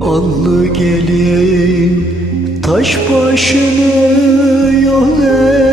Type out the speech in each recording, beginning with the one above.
Allı gelin taş başını yol et.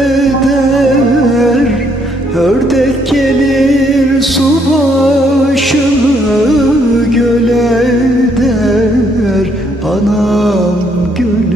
Ördek gelir su başını göl eder Anam göl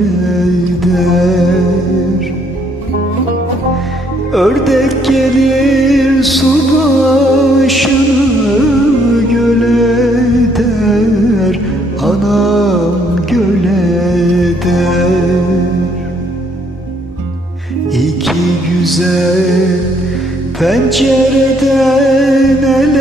eder Ördek gelir su başını göl eder Anam göl eder İki güzel pencereden el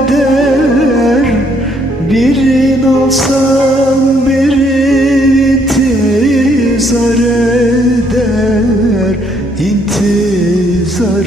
eder Birini alsam biri intizar eder. İntizar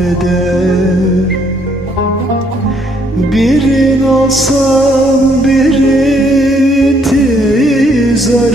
eder Birini alsam biri intizar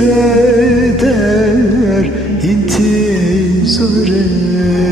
eder İntizar eder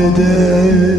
eder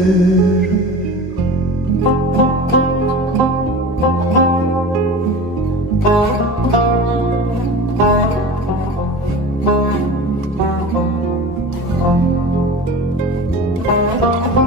Müzik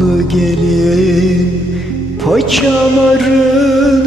Allı gelin paçaların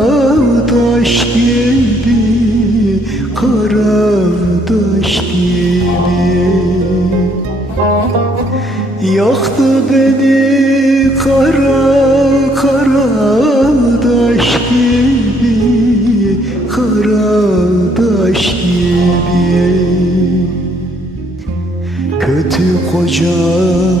kocam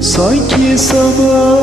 sanki sana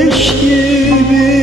eş gibi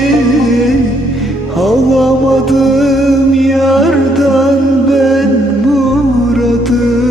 Alamadım yardan ben muradımı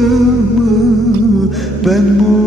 Ben muradımı.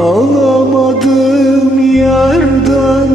Alamadım yardan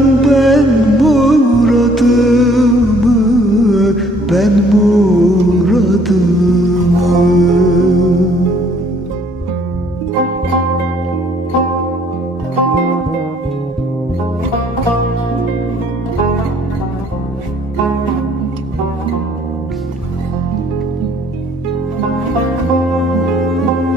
嗯。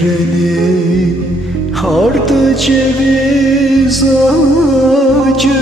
Derenin hardı ceviz ağacı.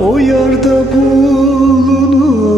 O yarda bulunur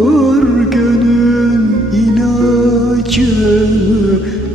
gönül ilacı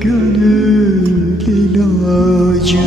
Gönül ilacı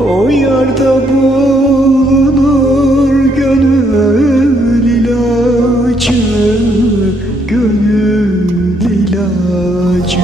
o yarda bulunur gönül ilacı Gönül ilacı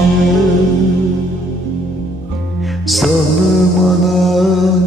Zalim anan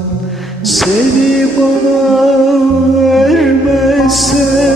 seni bana vermezse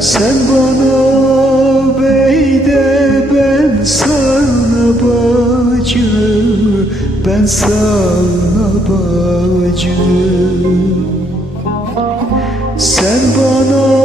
Sen bana bey de ben sana bacı Ben sana bacı. Sen bana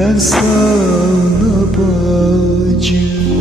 ben sana bacım.